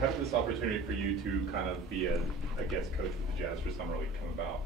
How did this opportunity for you to kind of be a, a guest coach with the Jazz for Summer League come about?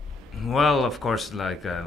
Well, of course, like uh,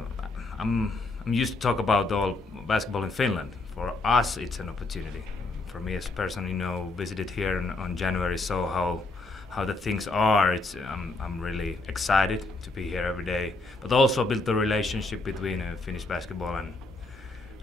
I'm, I'm used to talk about all basketball in Finland. For us, it's an opportunity. For me, as a person, you know, visited here on, on January, saw how how the things are. It's I'm, I'm really excited to be here every day, but also build the relationship between uh, Finnish basketball and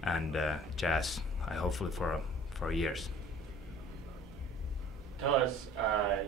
and uh, jazz. I hopefully for for years. Tell us uh,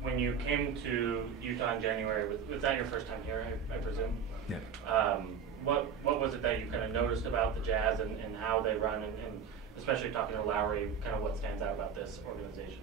when you came to Utah in January. Was, was that your first time here? I, I presume. Yeah. Um, what what was it that you kind of noticed about the Jazz and, and how they run, and, and especially talking to Lauri, kind of what stands out about this organization?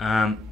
Um,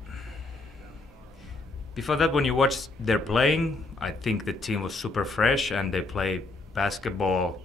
before that, when you watch their playing, I think the team was super fresh and they play basketball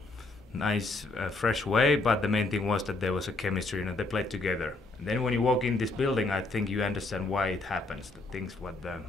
nice, uh, fresh way. But the main thing was that there was a chemistry, you know, they played together. And then when you walk in this building, I think you understand why it happens. The things what the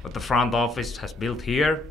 what the front office has built here,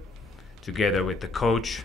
together with the coach,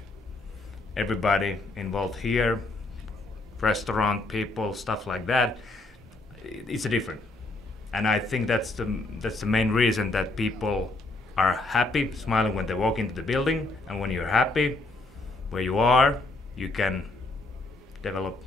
everybody involved here, restaurant people, stuff like that. It's different and I think that's the that's the main reason that people are happy, smiling when they walk into the building, and when you're happy where you are, you can develop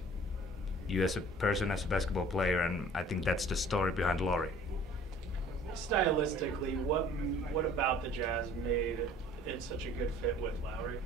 you as a person, as a basketball player, and I think that's the story behind Lauri. Stylistically, what what about the Jazz made it such a good fit with Lauri?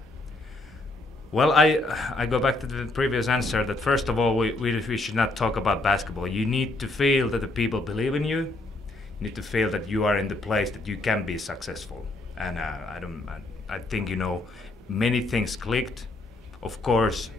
Well, I I go back to the previous answer that first of all we, we, we should not talk about basketball. You need to feel that the people believe in you. You need to feel that you are in the place that you can be successful. And uh, I don't I, I think you know many things clicked. Of course,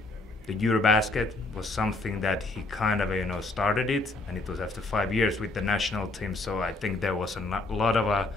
the Eurobasket was something that he kind of you know started it, and it was after five years with the national team. So I think there was a lot of a, uh,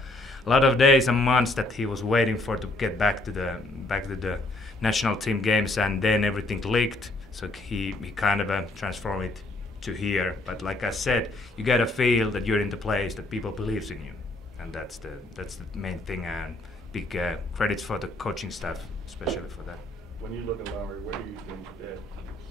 a lot of days and months that he was waiting for to get back to the back to the national team games, and then everything clicked. So he, he kind of uh, transformed it to here. But like I said, you gotta feel that you're in the place that people believes in you, and that's the that's the main thing. And big uh, credits for the coaching staff, especially for that. When you look at Lauri, where do you think that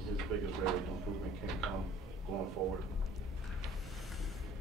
his biggest area of improvement can come going forward?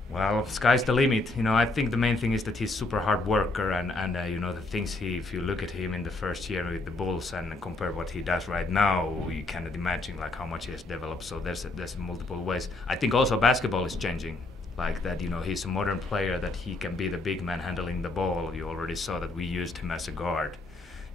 Well, sky's the limit. You know, I think the main thing is that he's super hard worker, and and uh, you know the things he. If you look at him in the first year with the Bulls and compare what he does right now, you cannot imagine like how much he has developed. So there's there's multiple ways. I think also basketball is changing. Like that, you know, he's a modern player that he can be the big man handling the ball. You already saw that we used him as a guard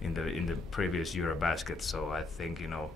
in the in the previous EuroBasket. So I think you know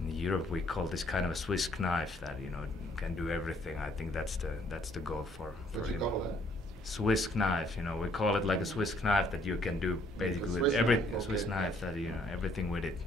in Europe we call this kind of a Swiss knife that you know can do everything. I think that's the that's the goal for. for What'd you call that? Swiss knife, you know, we call it like a Swiss knife that you can do basically with every knife. Swiss knife that you know everything with it.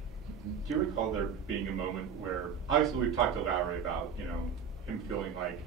Do you recall there being a moment where obviously we've talked to Lauri about you know him feeling like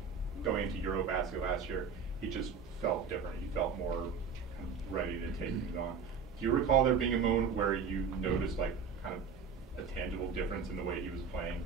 going into EuroBasket last year, he just felt different. He felt more kind of ready to take things on. Do you recall there being a moment where you noticed like kind of a tangible difference in the way he was playing?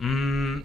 Mm,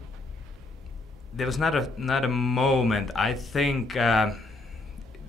there was not a not a moment. I think uh,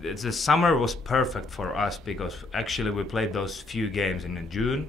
the summer was perfect for us because actually we played those few games in June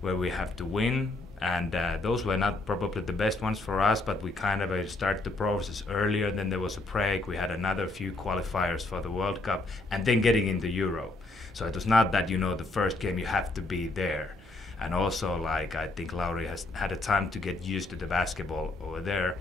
where we have to win, and uh, those were not probably the best ones for us. But we kind of uh, started the process earlier. Then there was a break. We had another few qualifiers for the World Cup, and then getting into Euro. So it was not that you know the first game you have to be there and also like I think Lauri has had a time to get used to the basketball over there.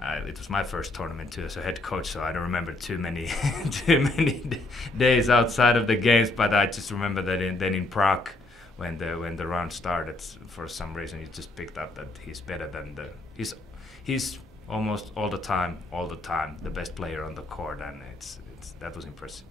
Uh, it was my first tournament too as a head coach, so I don't remember too many too many d- days outside of the games. But I just remember that in, then in Prague, when the when the round started, for some reason he just picked up that he's better than the he's he's almost all the time, all the time the best player on the court, and it's it's that was impressive.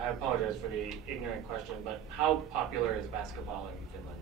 I apologize for the ignorant question, but how popular is basketball in Finland?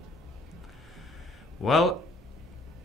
Well,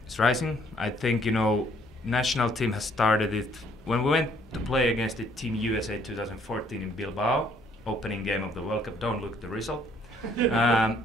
it's rising. I think you know, national team has started it when we went to play against the Team USA 2014 in Bilbao, opening game of the World Cup. Don't look the result. um,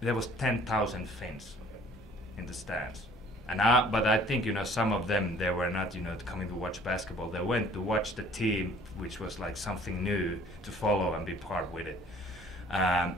there was 10,000 Finns in the stands and I, but I think you know some of them they were not you know coming to watch basketball. They went to watch the team, which was like something new to follow and be part with it. Um,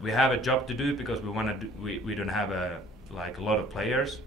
we have a job to do because we want to. We, we don't have a like a lot of players.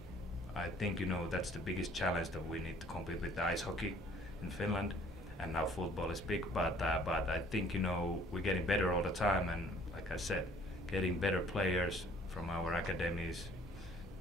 I think you know that's the biggest challenge that we need to compete with the ice hockey in Finland, and now football is big. But uh, but I think you know we're getting better all the time, and like I said, getting better players from our academies,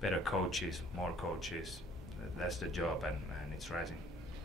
better coaches, more coaches. That's the job, and, and it's rising.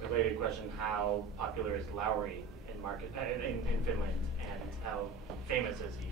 Related question, how popular is Lauri in market, uh, in, in Finland, and how famous is he?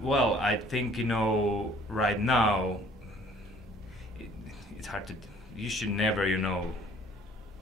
Well, I think you know right now it, it's hard to. You should never, you know,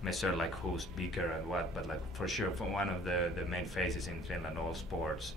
measure like who's bigger and what, but like for sure, for one of the the main faces in Finland, all sports,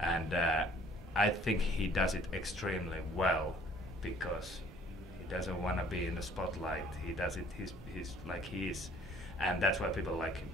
and uh, I think he does it extremely well because he doesn't want to be in the spotlight. He does it. He's he's like he is, and that's why people like him.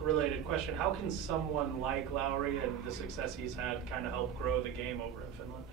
A related question, how can someone like Lauri and the success he's had kind of help grow the game over in Finland?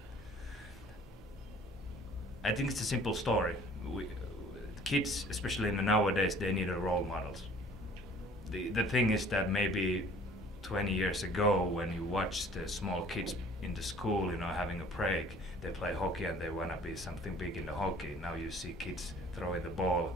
I think it's a simple story. We, kids, especially in the nowadays, they need a role models. The the thing is that maybe 20 years ago, when you watched the small kids in the school, you know, having a break, they play hockey and they wanna be something big in the hockey. Now you see kids throwing the ball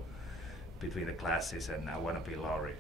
between the classes, and I wanna be Lauri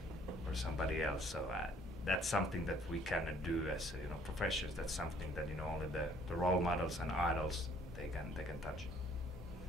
or somebody else. So uh, that's something that we cannot do as you know professionals. That's something that you know only the, the role models and idols they can they can touch.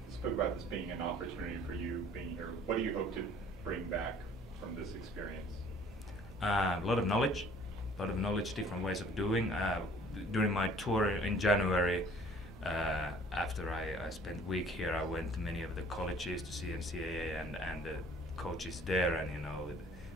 You spoke about this being an opportunity for you being here. What do you hope to bring back from this experience? Uh, a lot of knowledge, a lot of knowledge, different ways of doing. Uh, during my tour in January, uh, after I, I spent a week here, I went to many of the colleges to see NCAA and, and the coaches there, and you know,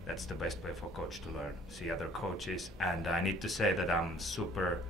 that's the best way for coach to learn, see other coaches. And I need to say that I'm super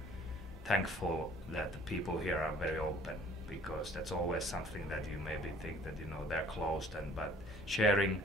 thankful that the people here are very open because that's always something that you maybe think that you know they're closed and but sharing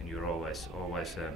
and you're always always uh,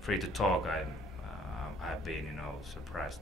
free to talk. I'm uh, I've been you know surprised.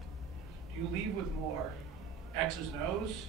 You leave with more X's and O's,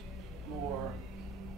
more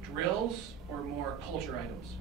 drills, or more culture items?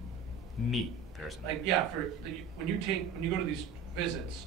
Me personally. Like, yeah, for the, when you take when you go to these visits,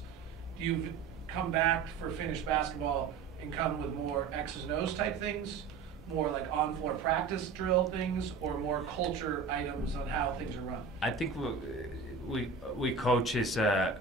do you v- come back for Finnish basketball and come with more X's and O's type things, more like on floor practice drill things, or more culture items on how things are run? I think we we, we coaches. Uh,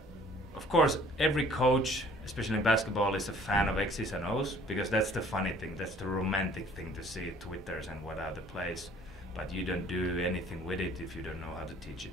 of course, every coach, especially in basketball, is a fan of X's and O's because that's the funny thing. That's the romantic thing to see Twitters and what other plays. But you don't do anything with it if you don't know how to teach it.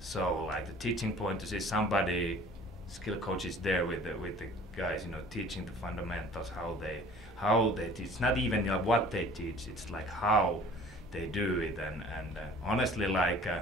So, like the teaching point to see somebody, skill coach is there with the with the guys, you know, teaching the fundamentals, how they how they teach. It's not even you know, what they teach. It's like how they do it, and and uh, honestly, like. Uh,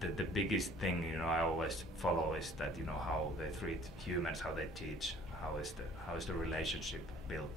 the, the biggest thing you know I always follow is that you know how they treat humans, how they teach, how is the how is the relationship built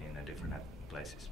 in different places.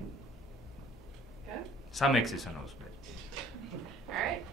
Good. Some exceptionals, but. All right.